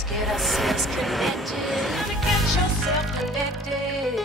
Let's get ourselves connected. Get yourself connected.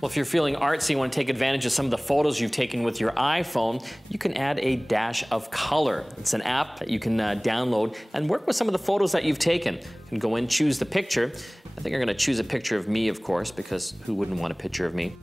Well, if you're feeling artsy and want to take advantage of some of the photos you've taken with your iPhone, you can add a dash of color. It's an app that you can uh, download and work with some of the photos that you've taken. You can go in, choose the picture. I think I'm to choose a picture of me, of course, because who wouldn't want a picture of me?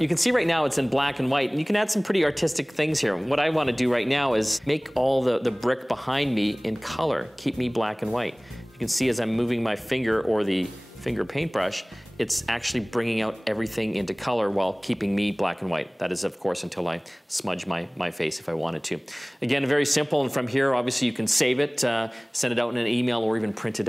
You can see right now it's in black and white, and you can add some pretty artistic things here. What I want to do right now is make all the, the brick behind me in color, keep me black and white. You can see as I'm moving my finger or the finger paintbrush, it's actually bringing out everything into color while keeping me black and white. That is, of course, until I smudge my, my face if I wanted to. Again, very simple, and from here, obviously, you can save it, uh, send it out in an email, or even print it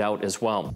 out as well.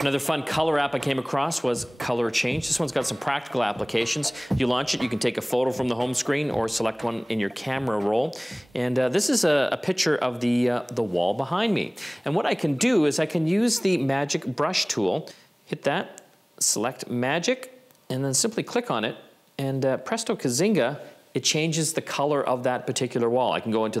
Another fun color app I came across was Color Change. This one's got some practical applications. You launch it, you can take a photo from the home screen or select one in your camera roll. And uh, this is a, a, picture of the, uh, the wall behind me. And what I can do is I can use the Magic Brush tool, hit that, select Magic, and then simply click on it, and uh, presto kazinga, it changes the color of that particular wall. I can go into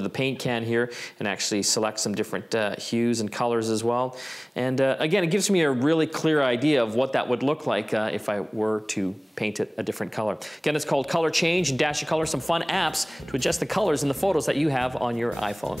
the paint can here and actually select some different uh, hues and colors as well. And uh, again, it gives me a really clear idea of what that would look like uh, if I were to paint it a different color. Again, it's called Color Change and Dash of Color, some fun apps to adjust the colors in the photos that you have on your iPhone.